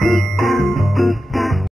good.